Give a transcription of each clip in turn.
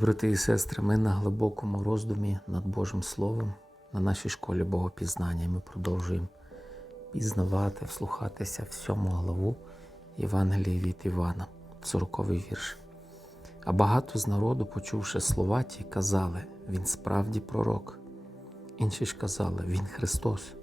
Брати і сестри, ми на глибокому роздумі над Божим Словом на нашій школі Богопізнання. Ми продовжуємо пізнавати, вслухатися в сьому главу Євангелії від Івана, в 40 вірш. А багато з народу, почувши слова ті, казали, він справді пророк. Інші ж казали, він Христос.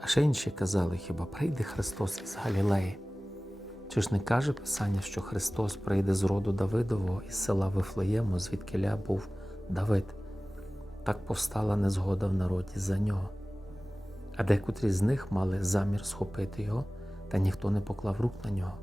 А ще інші казали, хіба прийде Христос із Галілеї? Чи ж не каже Писання, що Христос прийде з роду Давидового із села Вифлеєму, звідкиля був Давид? Так повстала незгода в народі за нього. А декотрі з них мали замір схопити його, та ніхто не поклав рук на нього.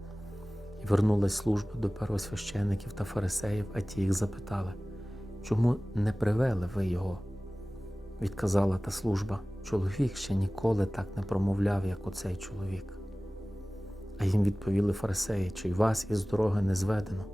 І вернулась служба до первосвящеників та фарисеїв, а ті їх запитали, чому не привели ви його? Відказала та служба, чоловік ще ніколи так не промовляв, як оцей чоловік. А їм відповіли фарисеї, чи вас із дороги не зведено,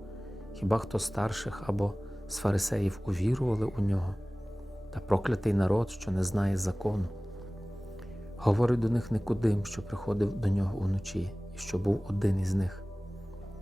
хіба хто старших або з фарисеїв увірували у нього, та проклятий народ, що не знає закону. Говорить до них Никодим, що приходив до нього уночі, і що був один із них.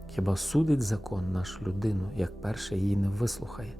Хіба судить закон наш людину, як перше її не вислухає,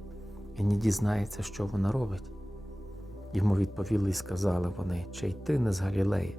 і не дізнається, що вона робить? Йому відповіли і сказали вони, чи й ти не з Галілеї,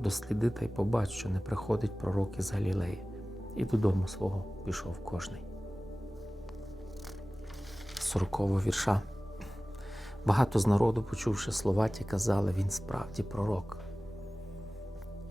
досліди та й побач, що не приходить пророк із Галілеї, і додому свого пішов кожний. Сорокового вірша. Багато з народу, почувши слова ті, казали, він справді пророк.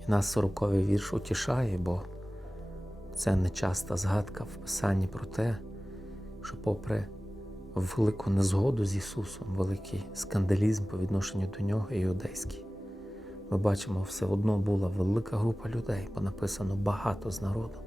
І нас сороковий вірш утішає, бо це нечаста згадка в Писанні про те, що, попри велику незгоду з Ісусом, великий скандалізм по відношенню до нього іудейський, ми бачимо, все одно була велика група людей, бо написано багато з народу.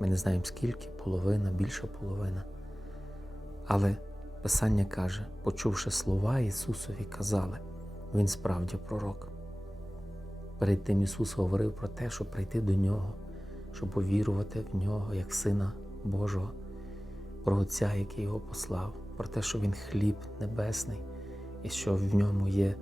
Ми не знаємо скільки, половина, більша половина. Але Писання каже, почувши слова Ісусові, казали, Він справді пророк. Перед тим Ісус говорив про те, щоб прийти до Нього, щоб повірувати в Нього як Сина Божого, про Отця, який Його послав, про те, що Він хліб небесний, і що в ньому є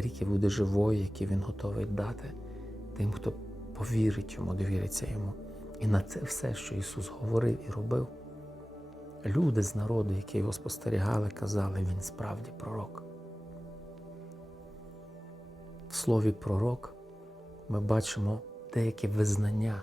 ріки води живої, які Він готовий дати тим, хто повірить йому, довіриться йому. І на це все, що Ісус говорив і робив, люди з народу, які його спостерігали, казали, Він справді пророк. В слові пророк ми бачимо деяке визнання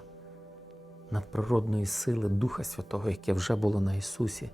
надприродної сили Духа Святого, яке вже було на Ісусі.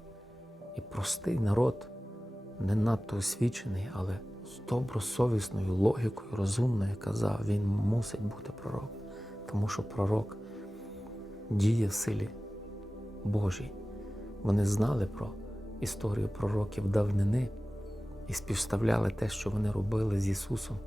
І простий народ, не надто освічений, але з добросовісною логікою, розумною казав, він мусить бути пророк, тому що пророк діє в силі Божій. Вони знали про історію пророків давнини і співставляли те, що вони робили з Ісусом.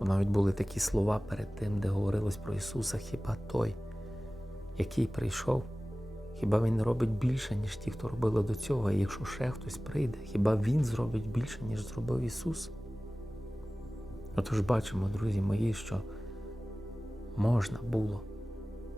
Навіть були такі слова перед тим, де говорилось про Ісуса, хіба той, який прийшов, хіба Він робить більше, ніж ті, хто робили до цього, і якщо ще хтось прийде, хіба Він зробить більше, ніж зробив Ісус? Отож бачимо, друзі мої, що можна було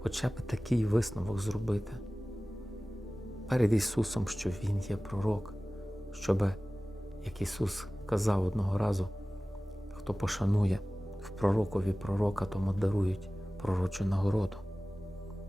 хоча б такий висновок зробити перед Ісусом, що Він є пророк, щоб, як Ісус казав одного разу, хто пошанує в пророкові пророка, тому дарують пророчу нагороду.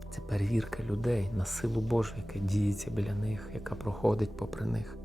Це перевірка людей на силу Божу, яка діється біля них, яка проходить попри них.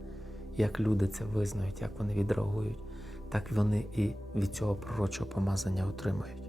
Як люди це визнають, як вони відреагують, так вони і від цього пророчого помазання отримають.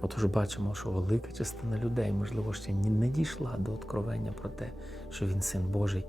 Отож бачимо, що велика частина людей, можливо, ще не дійшла до откровення про те, що він син Божий,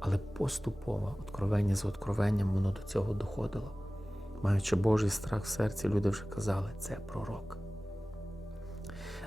але поступово откровення за откровенням воно до цього доходило. Маючи Божий страх в серці, люди вже казали, це пророк.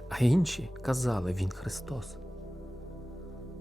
А інші казали, він Христос.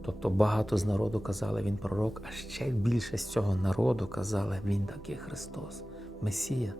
Тобто багато з народу казали, він пророк, а ще більше з цього народу казали, він таки Христос, Месія.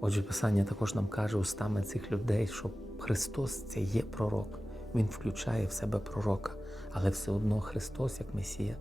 Отже, Писання також нам каже устами цих людей, що Христос це є пророк. Він включає в себе пророка, але все одно Христос, як Месія,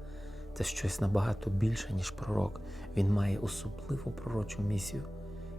це щось набагато більше, ніж пророк. Він має особливу пророчу місію,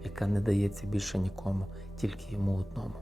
яка не дається більше нікому, тільки йому одному.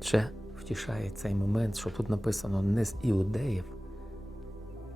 Ще втішає цей момент, що тут написано не з іудеїв,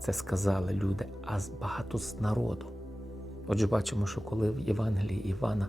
це сказали люди, а з багато з народу. Отже, бачимо, що коли в Євангелії Івана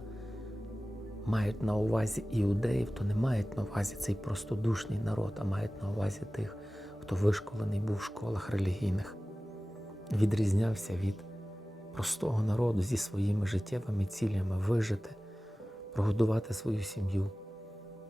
мають на увазі іудеїв, то не мають на увазі цей простодушний народ, а мають на увазі тих, хто вишколений був в школах релігійних, відрізнявся від простого народу зі своїми життєвими цілями вижити, прогодувати свою сім'ю,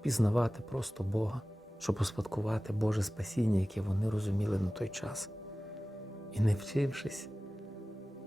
пізнавати просто Бога, щоб успадкувати Боже спасіння, яке вони розуміли на той час. І не вчившись,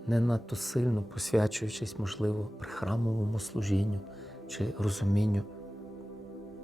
не надто сильно посвячуючись, можливо, при храмовому служінню чи розумінню,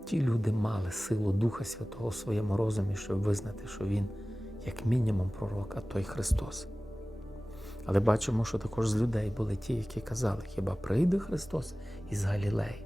ті люди мали силу Духа Святого у своєму розумі, щоб визнати, що Він, як мінімум, пророк, а той Христос. Але бачимо, що також з людей були ті, які казали, хіба прийде Христос із Галілеї.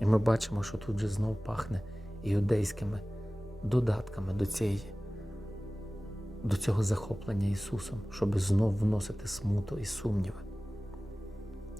І ми бачимо, що тут же знов пахне іудейськими додатками до цієї, до цього захоплення Ісусом, щоб знов вносити смуту і сумніви.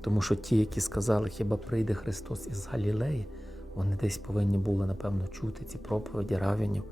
Тому що ті, які сказали, хіба прийде Христос із Галілеї, вони десь повинні були, напевно, чути ці проповіді равінів,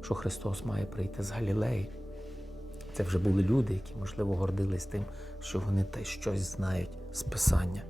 що Христос має прийти з Галілеї. Це вже були люди, які, можливо, гордились тим, що вони те щось знають з Писання.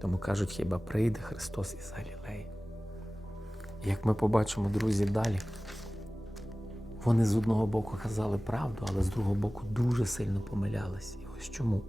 Тому кажуть, хіба прийде Христос із Галілеї. Як ми побачимо, друзі, далі, вони з одного боку казали правду, але з другого боку дуже сильно помилялись. І ось чому.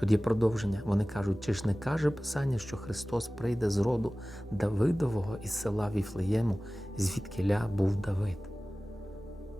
Тут є продовження. Вони кажуть, чи ж не каже Писання, що Христос прийде з роду Давидового із села Віфлеєму, звідкиля був Давид.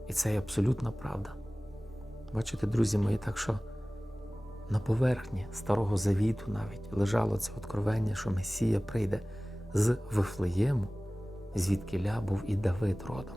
І це є абсолютна правда. Бачите, друзі мої, так що на поверхні Старого Завіту навіть лежало це откровення, що Месія прийде з Вифлеєму, звідкиля був і Давид родом.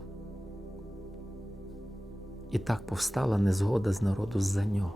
І так повстала незгода з народу за нього.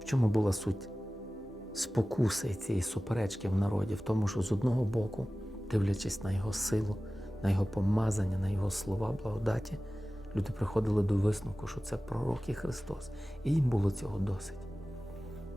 В чому була суть спокуси цієї суперечки в народі? В тому, що з одного боку, дивлячись на його силу, на його помазання, на його слова благодаті, люди приходили до висновку, що це пророк і Христос, і їм було цього досить.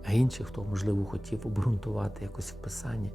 А інші, хто, можливо, хотів обґрунтувати якось в Писанні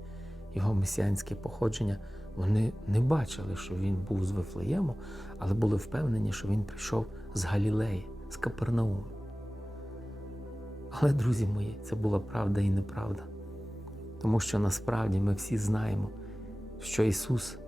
його месіанське походження, вони не бачили, що він був з Вифлеєму, але були впевнені, що він прийшов з Галілеї, з Капернауму. Але, друзі мої, це була правда і неправда. Тому що насправді ми всі знаємо, що Ісус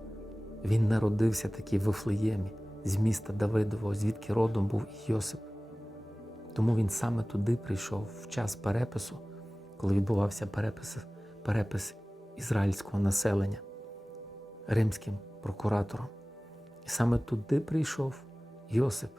Він народився таки в Вифлеємі, з міста Давидового, звідки родом був і Йосип. Тому він саме туди прийшов в час перепису, коли відбувався перепис, перепис ізраїльського населення римським прокуратором. І саме туди прийшов Йосип.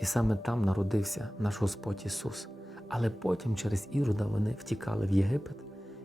І саме там народився наш Господь Ісус. Але потім через Ірода вони втікали в Єгипет,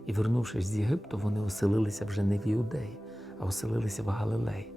і, вернувшись з Єгипту, вони оселилися вже не в Іудеї, а оселилися в Галилеї,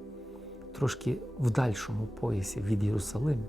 трошки в дальшому поясі від Єрусалиму,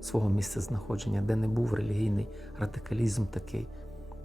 свого місця знаходження, де не був релігійний радикалізм такий,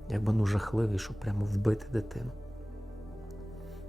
якби ну жахливий, щоб прямо вбити дитину.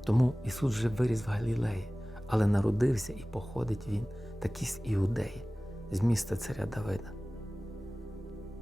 Тому Ісус вже виріс в Галілеї, але народився і походить Він таки з Іудеї, з міста царя Давида.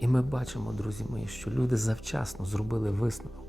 І ми бачимо, друзі мої, що люди завчасно зробили висновок,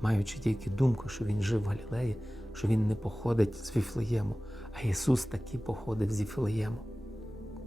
маючи тільки думку, що він жив в Галілеї, що він не походить з Віфлеєму, а Ісус таки походив з Віфлеєму.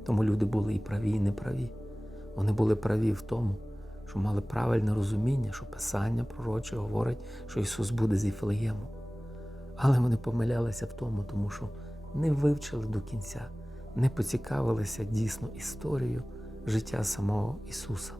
Тому люди були і праві, і неправі. Вони були праві в тому, що мали правильне розуміння, що Писання пророче говорить, що Ісус буде з Віфлеєму. Але вони помилялися в тому, тому що не вивчили до кінця, не поцікавилися дійсно історією життя самого Ісуса.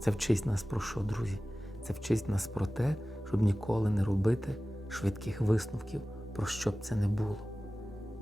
Це вчить нас про що, друзі? Це вчить нас про те, щоб ніколи не робити швидких висновків, про що б це не було,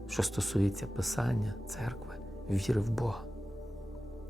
що стосується Писання, церкви, віри в Бога.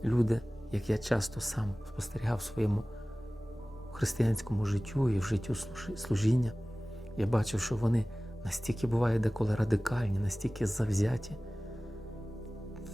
Люди, як я часто сам спостерігав в своєму християнському життю і в життю служіння, я бачив, що вони настільки бувають деколи радикальні, настільки завзяті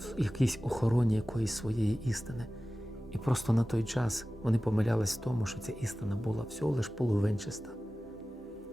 в якійсь охороні якоїсь своєї істини. І просто на той час вони помилялись в тому, що ця істина була всього лиш половинчаста.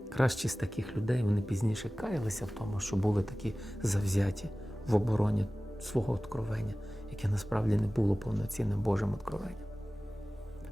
Кращі з таких людей вони пізніше каялися в тому, що були такі завзяті в обороні свого откровення, яке насправді не було повноцінним Божим откровенням.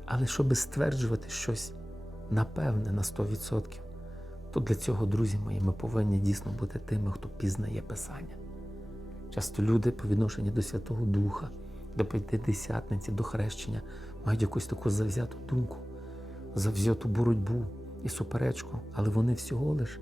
Але щоб стверджувати щось напевне на 100%, то для цього, друзі мої, ми повинні дійсно бути тими, хто пізнає Писання. Часто люди по відношенню до Святого Духа, до П'ятидесятниці, до хрещення мають якусь таку завзяту думку, завзяту боротьбу і суперечку, але вони всього лиш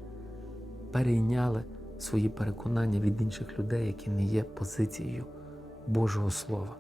перейняли свої переконання від інших людей, які не є позицією Божого Слова.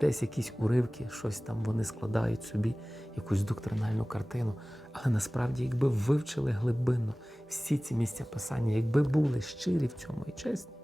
Десь якісь уривки, щось там вони складають собі, якусь доктринальну картину. Але насправді, якби вивчили глибинно всі ці місця писання, якби були щирі в цьому і чесні,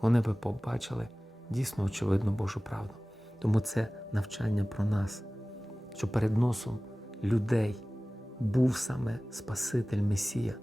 вони би побачили дійсно очевидну Божу правду. Тому це навчання про нас, що перед носом людей був саме Спаситель Месія.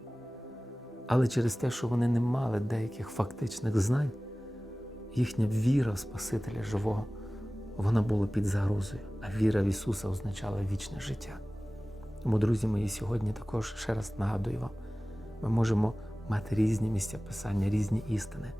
Але через те, що вони не мали деяких фактичних знань, їхня віра в Спасителя живого, вона була під загрозою, а віра в Ісуса означала вічне життя. Тому, друзі мої, сьогодні також ще раз нагадую вам, ми можемо мати різні місця писання, різні істини.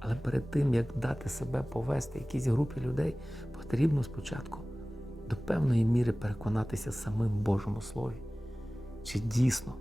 Але перед тим, як дати себе повести якійсь групі людей, потрібно спочатку до певної міри переконатися самим Божому Слові, чи дійсно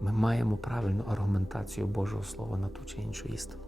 ми маємо правильну аргументацію Божого Слова на ту чи іншу істину,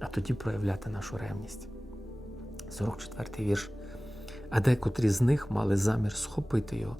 а тоді проявляти нашу ревність. 44-й вірш. А декотрі з них мали замір схопити його,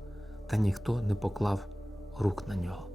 та ніхто не поклав рук на нього.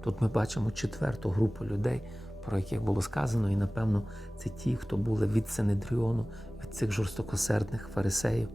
Тут ми бачимо четверту групу людей, про яких було сказано, і напевно це ті, хто були від Синедріону, від цих жорстокосердних фарисеїв,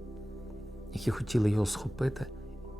які хотіли його схопити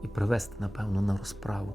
і привести, напевно, на розправу,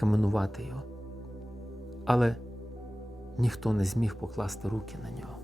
каменувати його. Але ніхто не зміг покласти руки на нього.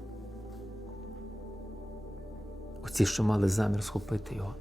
Оці, що мали замір схопити його,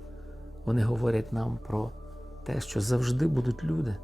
вони говорять нам про те, що завжди будуть люди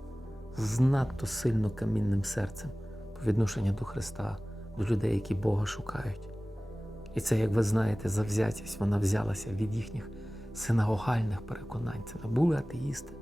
з надто сильно камінним серцем по відношенню до Христа, до людей, які Бога шукають. І це, як ви знаєте, завзятість вона взялася від їхніх синагогальних переконань. Це не були атеїсти,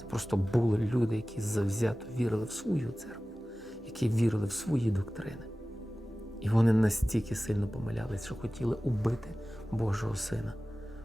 це просто були люди, які завзято вірили в свою церкву, які вірили в свої доктрини. І вони настільки сильно помилялись, що хотіли убити Божого Сина.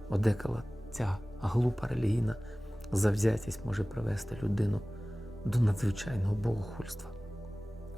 Одеколи ця глупа релігійна завзятість може привести людину до надзвичайного богохульства.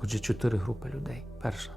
Отже, чотири групи людей. Перша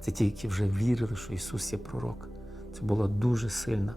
це ті, які вже вірили, що Ісус є пророк. Це була дуже сильна,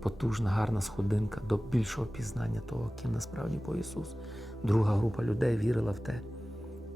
потужна, гарна сходинка до більшого пізнання того, ким насправді був Ісус. Друга група людей вірила в те,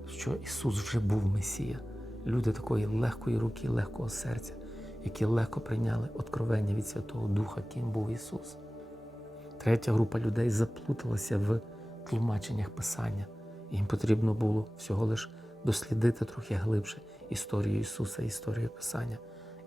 що Ісус вже був Месія. Люди такої легкої руки, легкого серця, які легко прийняли откровення від Святого Духа, ким був Ісус. Третя група людей заплуталася в тлумаченнях Писання. Їм потрібно було всього лиш дослідити трохи глибше історію Ісуса, історію Писання.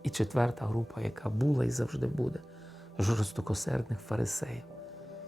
І четверта група, яка була і завжди буде, жорстокосердних фарисеїв,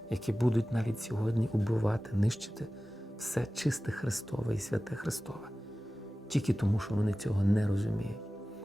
які будуть навіть сьогодні убивати, нищити все чисте Христове і святе Христове. Тільки тому, що вони цього не розуміють,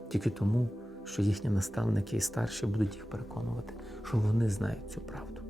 тільки тому, що їхні наставники і старші будуть їх переконувати, що вони знають цю правду.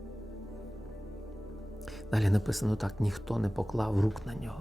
Далі написано так: ніхто не поклав рук на нього.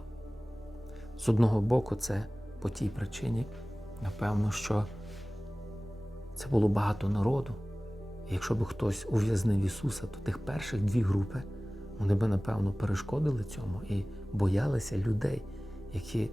З одного боку, це по тій причині, напевно, що це було багато народу. І якщо б хтось ув'язнив Ісуса, то тих перших дві групи вони би, напевно, перешкодили цьому і боялися людей, які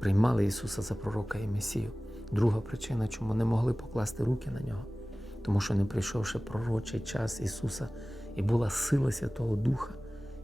приймали Ісуса за пророка і Месію. Друга причина, чому не могли покласти руки на нього, тому що не прийшов ще пророчий час Ісуса, і була сила Святого Духа,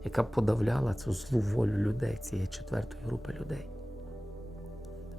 яка подавляла цю злу волю людей, цієї четвертої групи людей.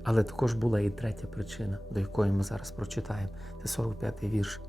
Але також була і третя причина, до якої ми зараз прочитаємо, це 45-й вірш.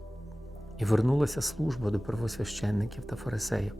І вернулася служба до первосвященників та фарисеїв,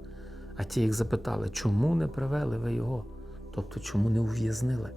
а ті їх запитали, чому не привели ви його? Тобто, чому не ув'язнили,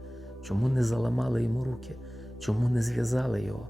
чому не заламали йому руки, чому не зв'язали його?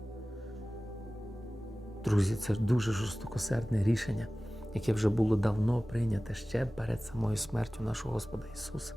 Друзі, це дуже жорстокосердне рішення, яке вже було давно прийняте ще перед самою смертю нашого Господа Ісуса.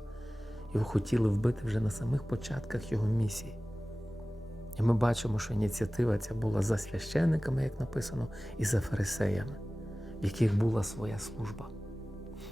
Його хотіли вбити вже на самих початках Його місії. І ми бачимо, що ініціатива ця була за священниками, як написано, і за фарисеями, в яких була своя служба.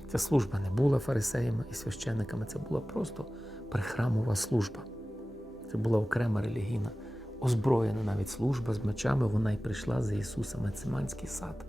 Ця служба не була фарисеями і священниками, це була просто прихрамова служба. Це була окрема релігійна, озброєна навіть служба з мечами, вона й прийшла за Ісусом Ециманський сад.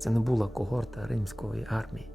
Це не була когорта римської армії,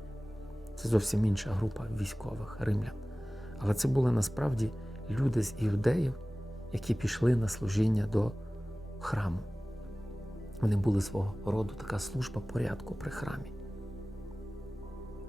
це зовсім інша група військових римлян. Але це були насправді люди з іудеїв, які пішли на служіння до храму. Вони були свого роду така служба порядку при храмі.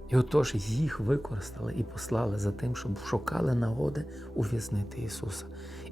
І отож їх використали і послали за тим, щоб шукали нагоди ув'язнити Ісуса.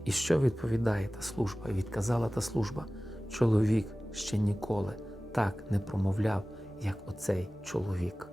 І що відповідає та служба? Відказала та служба: чоловік ще ніколи так не промовляв, як оцей чоловік.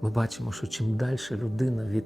Ми бачимо, що чим далі людина від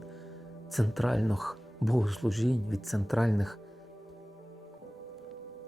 центральних богослужінь, від центральних,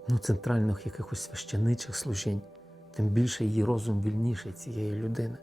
ну, центральних якихось священичих служінь, тим більше її розум вільніший цієї людини.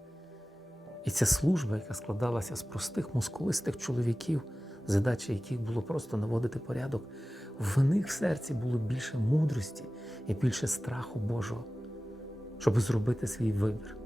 І ця служба, яка складалася з простих мускулистих чоловіків, задача яких було просто наводити порядок, в них в серці було більше мудрості і більше страху Божого, щоб зробити свій вибір.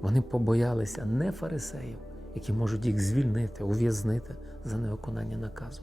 Вони побоялися не фарисеїв, які можуть їх звільнити, ув'язнити за невиконання наказу.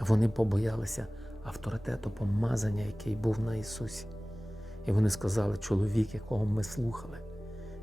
Вони побоялися авторитету помазання, який був на Ісусі. І вони сказали, чоловік, якого ми слухали,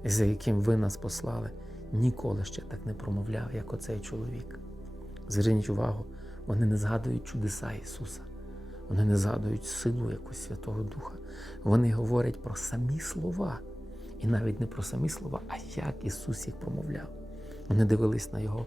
і за яким ви нас послали, ніколи ще так не промовляв, як оцей чоловік. Зверніть увагу, вони не згадують чудеса Ісуса, вони не згадують силу якусь Святого Духа. Вони говорять про самі слова. І навіть не про самі слова, а як Ісус їх промовляв. Вони дивились на Його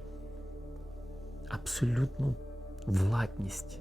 абсолютну владність,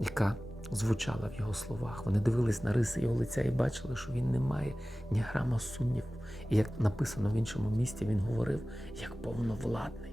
яка звучала в Його словах. Вони дивились на риси Його лиця і бачили, що Він не має ні грама сумніву. І як написано в іншому місті, Він говорив як повновладний.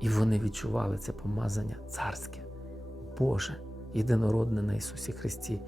І вони відчували це помазання царське, Боже, єдинородне на Ісусі Христі.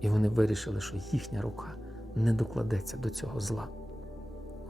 І вони вирішили, що їхня рука не докладеться до цього зла.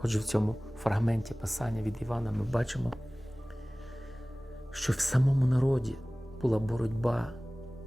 Отже, в цьому фрагменті писання від Івана ми бачимо, що в самому народі була боротьба,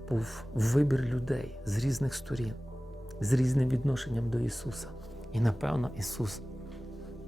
був вибір людей з різних сторін, з різним відношенням до Ісуса. І напевно Ісус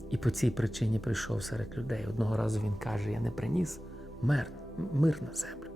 і по цій причині прийшов серед людей. Одного разу Він каже: Я не приніс мир, мир на землю,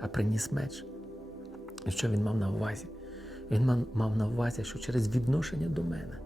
а приніс меч. І що він мав на увазі? Він мав на увазі, що через відношення до мене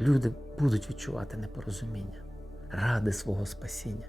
люди будуть відчувати непорозуміння, ради свого спасіння.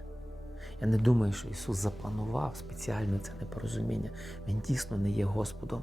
Я не думаю, що Ісус запланував спеціально це непорозуміння. Він дійсно не є Господом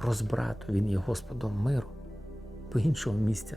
розбрату, Він є Господом миру. По іншому місця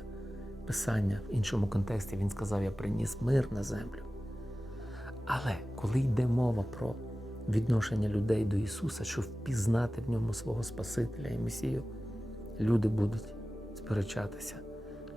Писання, в іншому контексті Він сказав, я приніс мир на землю. Але коли йде мова про відношення людей до Ісуса, щоб впізнати в ньому свого Спасителя і Месію, люди будуть сперечатися,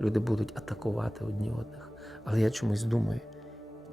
люди будуть атакувати одні одних. Але я чомусь думаю,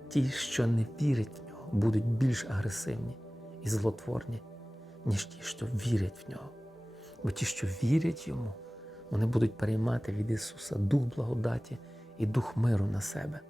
ті, що не вірять в нього, будуть більш агресивні і злотворні, ніж ті, що вірять в нього. Бо ті, що вірять йому, вони будуть переймати від Ісуса дух благодаті і дух миру на себе.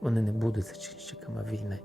Вони не будуть зачинщиками війни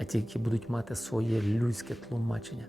а ті, які будуть мати своє людське тлумачення,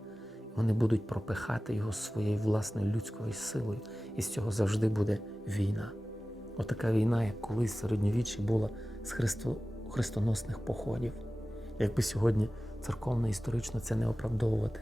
вони будуть пропихати його своєю власною людською силою, і з цього завжди буде війна. Отака війна, як колись в середньовіччі була з христо... хрестоносних походів. Якби сьогодні церковно історично це не оправдовувати,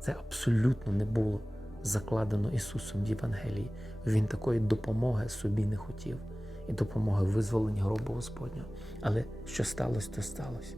це абсолютно не було закладено Ісусом в Євангелії. Він такої допомоги собі не хотів і допомоги визволенні гробу Господнього. Але що сталося, то сталося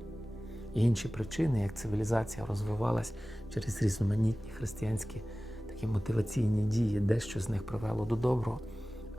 і інші причини, як цивілізація розвивалась через різноманітні християнські такі мотиваційні дії, дещо з них привело до доброго.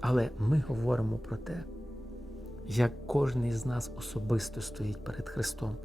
Але ми говоримо про те, як кожен із нас особисто стоїть перед Христом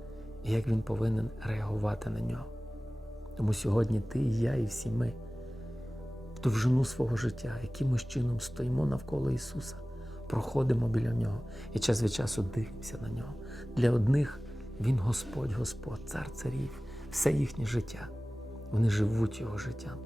і як Він повинен реагувати на нього. Тому сьогодні ти і я, і всі ми в довжину свого життя, якимось чином стоїмо навколо Ісуса, проходимо біля Нього і час від часу дивимося на нього. Для одних він Господь, Господь, цар царів, все їхнє життя. Вони живуть його життям.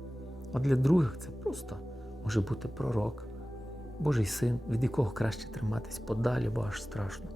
А для других це просто може бути пророк, Божий син, від якого краще триматись подалі, бо аж страшно.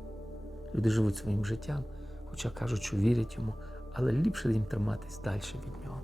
Люди живуть своїм життям, хоча кажуть, що вірять йому, але ліпше їм триматись далі від нього,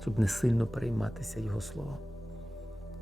щоб не сильно перейматися його словом.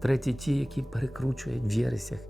Треті ті, які перекручують в єресях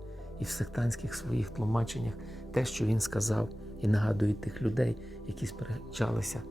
і в сектантських своїх тлумаченнях те, що він сказав і нагадують тих людей, які сперечалися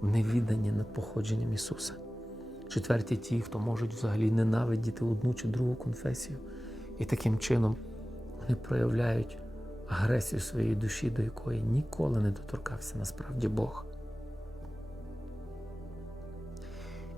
в невіданні над походженням Ісуса. Четверті ті, хто можуть взагалі ненавидіти одну чи другу конфесію, і таким чином вони проявляють агресію своєї душі, до якої ніколи не доторкався насправді Бог.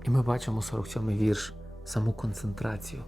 І ми бачимо 47-й вірш, саму концентрацію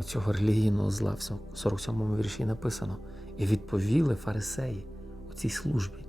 цього релігійного зла. В 47-му вірші написано: і відповіли фарисеї у цій службі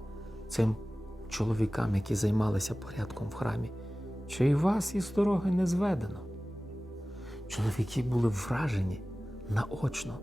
цим чоловікам, які займалися порядком в храмі, що і вас із дороги не зведено. Чоловіки були вражені наочно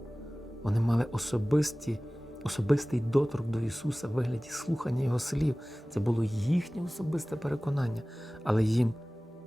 Вони мали особисті, особистий доторк до Ісуса в вигляді слухання Його слів. Це було їхнє особисте переконання, але їм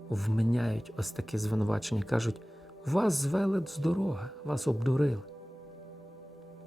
вменяють ось таке звинувачення. Кажуть, вас звели з дороги, вас обдурили.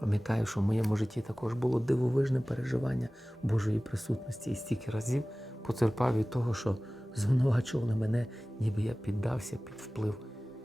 Пам'ятаю, що в моєму житті також було дивовижне переживання Божої присутності і стільки разів потерпав від того, що звинувачували мене, ніби я піддався під вплив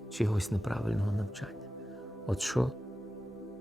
чогось неправильного навчання. От що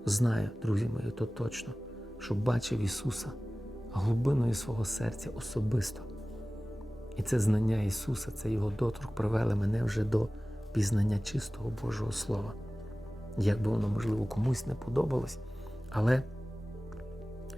знаю, друзі мої, то точно, що бачив Ісуса глибиною свого серця особисто. І це знання Ісуса, це Його доторк привели мене вже до пізнання чистого Божого Слова. Як би воно, можливо, комусь не подобалось, але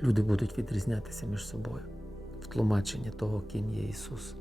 люди будуть відрізнятися між собою в тлумаченні того, ким є Ісус.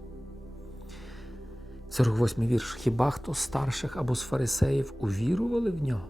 48 вірш. Хіба хто з старших або з фарисеїв увірували в нього?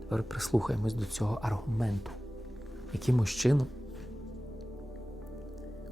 Тепер прислухаємось до цього аргументу. Якимось чином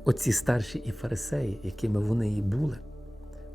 оці старші і фарисеї, якими вони і були,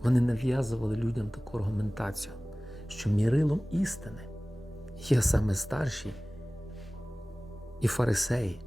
вони нав'язували людям таку аргументацію, що мірилом істини є саме старші і фарисеї,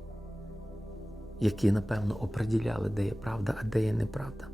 які, напевно, оприділяли, де є правда, а де є неправда.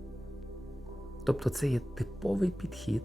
Тобто це є типовий підхід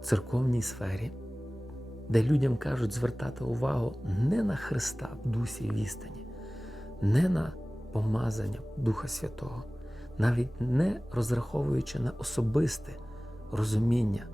в церковній сфері, де людям кажуть звертати увагу не на Христа в дусі і в не на помазання Духа Святого, навіть не розраховуючи на особисте розуміння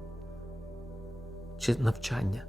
чи навчання,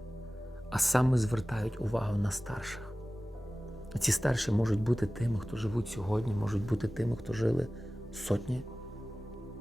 а саме звертають увагу на старших. Ці старші можуть бути тими, хто живуть сьогодні, можуть бути тими, хто жили сотні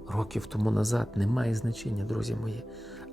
років тому назад. Не має значення, друзі мої.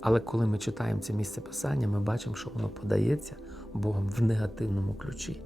Але коли ми читаємо це місце писання, ми бачимо, що воно подається Богом в негативному ключі.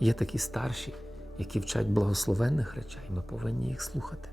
Є такі старші, які вчать благословенних речей, ми повинні їх слухати.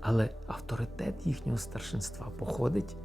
Але авторитет їхнього старшинства походить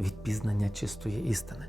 від пізнання чистої істини.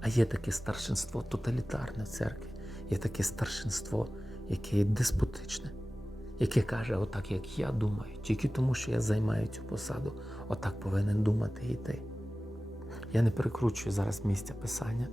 А є таке старшинство тоталітарне в церкві, є таке старшинство, яке є деспотичне, яке каже, отак, як я думаю, тільки тому, що я займаю цю посаду, отак повинен думати і ти. Я не перекручую зараз місця писання,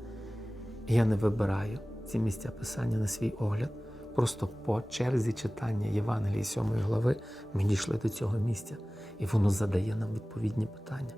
я не вибираю ці місця писання на свій огляд. Просто по черзі читання Євангелії 7 глави ми дійшли до цього місця, і воно задає нам відповідні питання.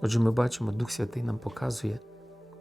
Отже, ми бачимо, Дух Святий нам показує,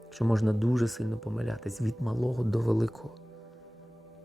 що можна дуже сильно помилятись від малого до великого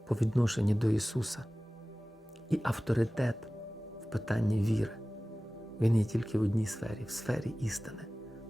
по відношенню до Ісуса. І авторитет в питанні віри. Він є тільки в одній сфері, в сфері істини.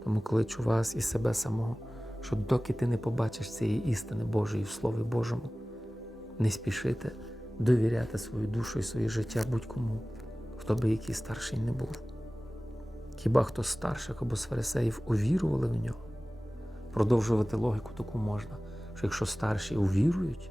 Тому кличу вас і себе самого, що доки ти не побачиш цієї істини Божої в Слові Божому, не спішити довіряти свою душу і своє життя будь-кому, хто би який старший не був. Хіба хто старших або з фарисеїв увірували в нього? Продовжувати логіку таку можна, що якщо старші увірують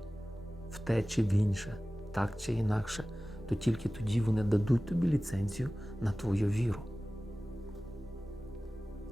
в те чи в інше, так чи інакше, то тільки тоді вони дадуть тобі ліцензію на твою віру.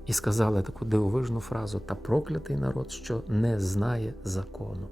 І сказали таку дивовижну фразу та проклятий народ, що не знає закону.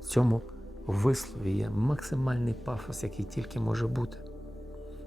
В цьому вислові є максимальний пафос, який тільки може бути.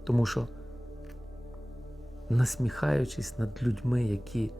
Тому що, насміхаючись над людьми, які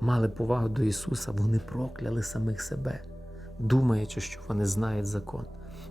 мали повагу до Ісуса, вони прокляли самих себе, думаючи, що вони знають закон.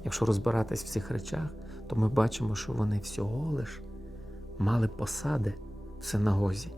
Якщо розбиратись в цих речах, то ми бачимо, що вони всього лиш мали посади в синагозі.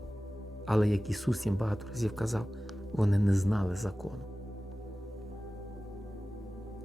Але як Ісус їм багато разів казав, вони не знали закону.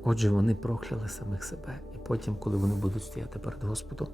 Отже, вони прокляли самих себе. І потім, коли вони будуть стояти перед Господом,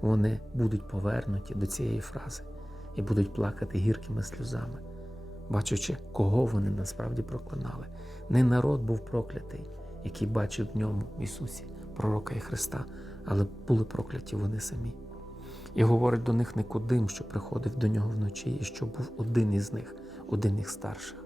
вони будуть повернуті до цієї фрази і будуть плакати гіркими сльозами, бачачи, кого вони насправді проклинали. Не народ був проклятий, який бачив в ньому Ісусі, пророка і Христа, але були прокляті вони самі. І говорить до них Никодим, що приходив до нього вночі, і що був один із них, один із старших.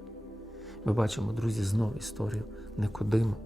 Ми бачимо, друзі, знову історію Никодима,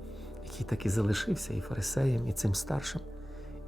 який так і залишився і фарисеєм, і цим старшим.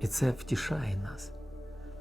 І це втішає нас,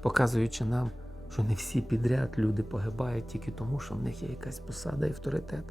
показуючи нам, що не всі підряд люди погибають тільки тому, що в них є якась посада і авторитет.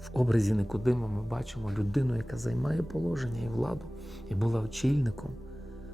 В образі Никодима ми бачимо людину, яка займає положення і владу, і була очільником,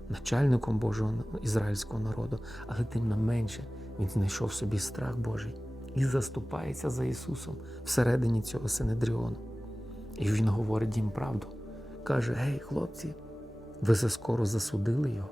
начальником Божого ізраїльського народу, але тим не менше він знайшов собі страх Божий і заступається за Ісусом всередині цього Синедріону. І він говорить їм правду. Каже: Гей, хлопці, ви заскоро засудили його,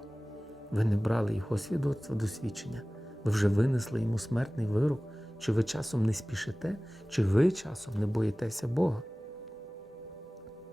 ви не брали його свідоцтва до свідчення, ви вже винесли йому смертний вирок, чи ви часом не спішите, чи ви часом не боїтеся Бога.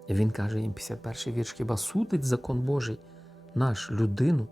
І він каже їм 51 вірш, хіба судить закон Божий наш людину,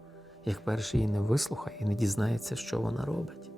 як перший її не вислухає і не дізнається, що вона робить.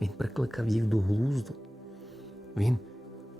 Він прикликав їх до глузду. Він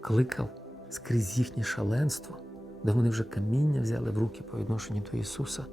кликав скрізь їхнє шаленство, де вони вже каміння взяли в руки по відношенню до Ісуса.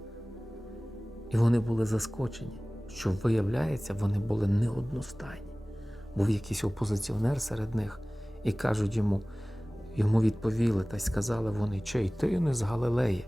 І вони були заскочені, що виявляється, вони були неодностайні. Був якийсь опозиціонер серед них, і кажуть йому, йому відповіли та й сказали вони, чей ти не з Галилеї.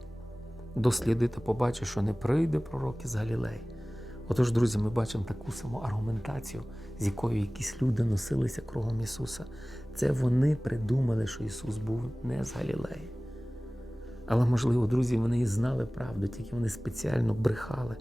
Досліди та побачиш, що не прийде пророк із Галілеї. Отож, друзі, ми бачимо таку саму аргументацію, з якою якісь люди носилися кругом Ісуса. Це вони придумали, що Ісус був не з Галілеї. Але, можливо, друзі, вони і знали правду, тільки вони спеціально брехали,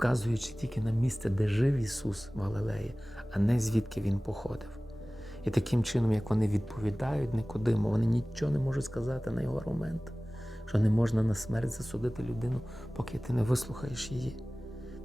вказуючи тільки на місце, де жив Ісус в Галилеї, а не звідки Він походив. І таким чином, як вони відповідають Никодиму, вони нічого не можуть сказати на його аргумент, що не можна на смерть засудити людину, поки ти не вислухаєш її.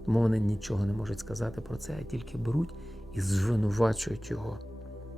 Тому вони нічого не можуть сказати про це, а тільки беруть і звинувачують його,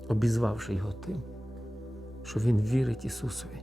обізвавши його тим, що він вірить Ісусові.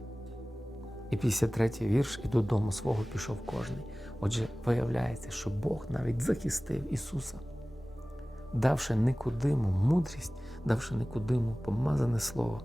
І 53-й вірш і додому свого пішов кожний. Отже, виявляється, що Бог навіть захистив Ісуса, давши Никодиму мудрість, давши Никодиму помазане слово,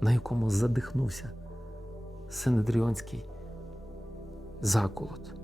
на якому задихнувся синедріонський заколот.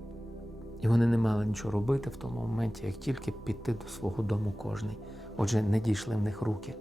І вони не мали нічого робити в тому моменті, як тільки піти до свого дому кожний. Отже, не дійшли в них руки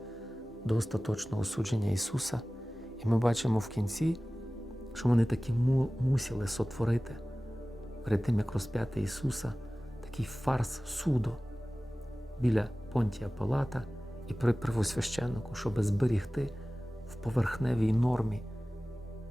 до остаточного судження Ісуса. І ми бачимо в кінці, що вони таки мусили сотворити перед тим, як розп'яти Ісуса, такий фарс суду біля Понтія Палата і при первосвященнику, щоб зберігти в поверхневій нормі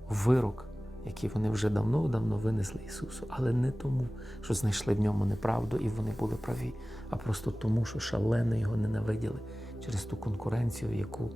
вирок, який вони вже давно-давно винесли Ісусу, але не тому, що знайшли в ньому неправду і вони були праві, а просто тому, що шалено його ненавиділи через ту конкуренцію, яку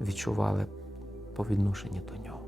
відчували по відношенню до нього.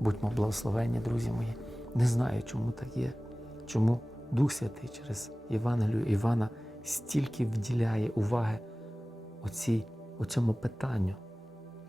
Будьмо благословенні, друзі мої. Не знаю, чому так є, чому Дух Святий через Євангелію Івана стільки вділяє уваги оцій, оцьому питанню,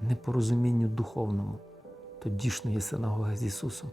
непорозумінню духовному тодішньої синагоги з Ісусом.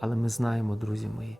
Але ми знаємо, друзі мої,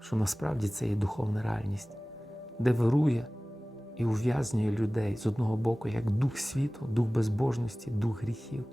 що насправді це є духовна реальність, де вирує і ув'язнює людей з одного боку, як дух світу, дух безбожності, дух гріхів,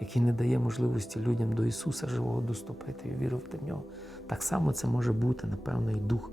який не дає можливості людям до Ісуса живого доступити і вірувати в нього. Так само це може бути, напевно, і дух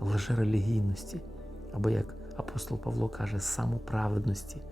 лжерелігійності, або як апостол Павло каже, самоправедності,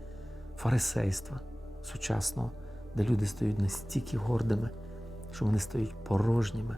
фарисейства сучасного, де люди стають настільки гордими, що вони стають порожніми,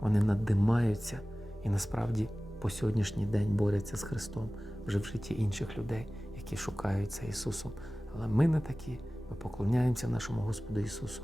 вони надимаються і насправді по сьогоднішній день борються з Христом вже в житті інших людей, які шукаються Ісусом. Але ми не такі, ми поклоняємося нашому Господу Ісусу.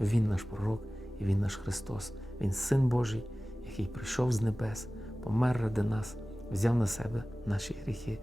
Він наш пророк і Він наш Христос. Він Син Божий, який прийшов з небес, помер ради нас, взяв на себе наші гріхи,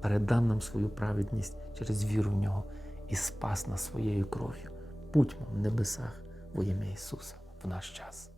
передав нам свою праведність через віру в нього і спас нас своєю кров'ю. Будьмо в небесах во ім'я Ісуса в наш час.